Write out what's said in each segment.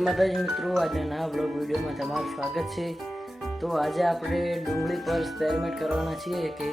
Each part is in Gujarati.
માતાજી મિત્રો આજના નવા બ્લોગ વિડીયોમાં તમારું સ્વાગત છે. તો આજે આપણે ડુંગળી પર એક્સપેરિમેન્ટ કરવાના છીએ કે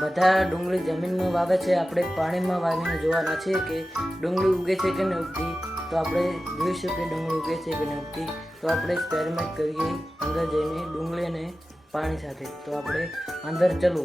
બધા ડુંગળી જમીનમાં વાવે છે આપણે પાણીમાં વાવીને જોવાના છીએ કે ડુંગળી ઉગે છે કે નહીં ઉગતી. તો આપણે જોઈશું કે ડુંગળી ઉગે છે કે નહીં ઉગતી. તો આપણે એક્સપેરિમેન્ટ કરીએ અંદર જઈને ડુંગળી અને પાણી સાથે. તો આપણે અંદર ચલો!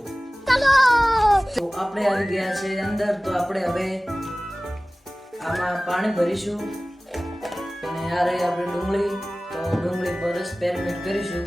તો આપણે આવી ગયા છે અંદર. તો આપણે હવે આમાં પાણી ભરીશું. અને આ આપણે ડુંગળી, તો ડુંગળી પર એક્સપેરિમેન્ટ કરીશું.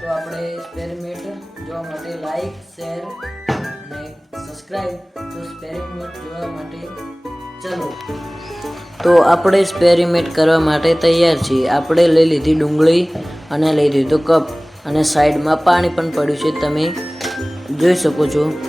તો આપણે એક્સપેરિમેન્ટ જોવા માટે લાઈક શેર અને સબસ્ક્રાઇબ તો એક્સપેરિમેન્ટ જોવા માટે ચલો. તો આપણે એક્સપેરિમેન્ટ કરવા માટે તૈયાર છીએ. આપણે લઈ લીધી ડુંગળી અને લઈ લીધો કપ. અને સાઈડમાં પાણી પણ પડ્યું છે. તમે જોઈ શકો છો.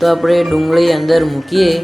તો આપણે ડુંગળી અંદર મૂકીએ.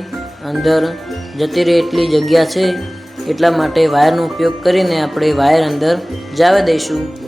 અંદર જતી રહે એટલી જગ્યા છે. એટલા માટે વાયરનો ઉપયોગ કરીને આપણે વાયર અંદર જવા દઈશું.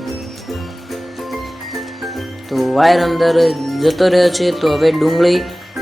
તો વાયર અંદર જતો રહ્યો છે, તો હવે ડુંગળી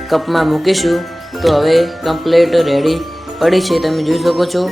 કપમાં મૂકીશું. તો હવે કમ્પ્લીટ રેડી પડી છે, તમે જોઈ શકો છો.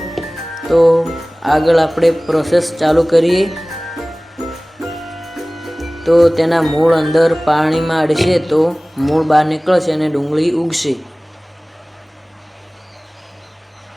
તો આગળ આપણે પ્રોસેસ ચાલુ કરીએ. તો તેના મૂળ અંદર પાણીમાં અડશે, તો મૂળ બહાર નીકળશે અને ડુંગળી ઉગશે.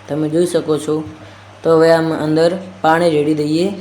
તમે જોઈ શકો છો. તો હવે આમ અંદર પાણી રેડી દઈએ.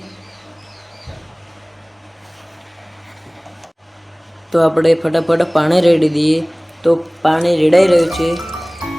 તો આપણે ફટાફટ પાણી રેડી દઈએ. તો પાણી રેડાઈ રહ્યું છે.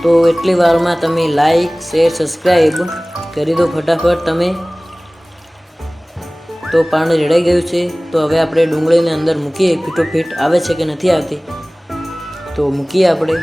તો એટલી વારમાં તમે લાઈક શેર સબસ્ક્રાઈબ કરી દો ફટાફટ તમે. તો પાણી રેડાઈ ગયું છે. તો હવે આપણે ડુંગળીને અંદર મૂકીએ. ફીટો ફીટ આવે છે કે નથી આવતી? તો મૂકીએ આપણે.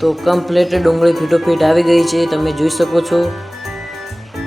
તો કમ્પ્લીટ ડુંગળી ફીટો ફીટ આવી ગઈ છે. તમે જોઈ શકો છો.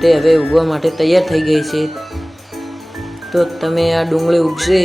તે હવે ઉગવા માટે તૈયાર થઈ ગઈ છે. તો તમે આ ડુંગળી ઉગશે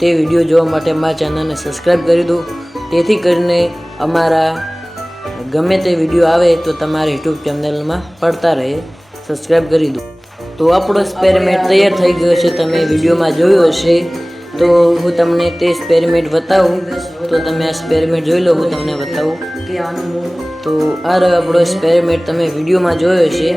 તે વીડિયો જોવા માટે અમારા ચેનલને સબસ્ક્રાઈબ કરી દો. તેથી કરીને અમારા ગમે તે વીડિયો આવે તો તમારા યુટ્યુબ ચેનલમાં પડતા રહે. સબસ્ક્રાઈબ કરી દો. તો આપણો એક્સપેરિમેન્ટ તૈયાર થઈ ગયો છે. તમે વિડીયોમાં જોયું હશે. તો હું તમને તે એક્સપેરિમેન્ટ બતાવું. તો તમે આ એક્સપેરિમેન્ટ જોઈ લો, હું તમને બતાવું. તો આ રહ્યો આપણો એક્સપેરિમેન્ટ તમે વિડીયોમાં જોયો હશે.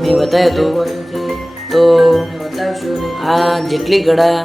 મેં બતાવ્યો હતો તો આ જેટલી ગળા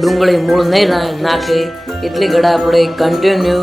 ડુંગળી મૂળ નહીં નાખે, એટલી ગળા આપણે કન્ટિન્યુ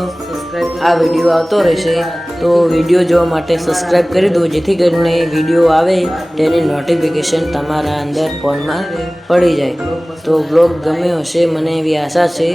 આ વીડિયો આવતો રહેશે. તો વીડિયો જોવા માટે સબસ્ક્રાઈબ કરી દો, જેથી કરીને વીડિયો આવે તેની નોટિફિકેશન તમારા અંદર ફોનમાં પડી જાય. તો બ્લોગ ગમ્યો હશે, મને એવી આશા છે.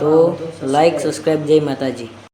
તો લાઈક સબસ્ક્રાઈબ જય માતાજી.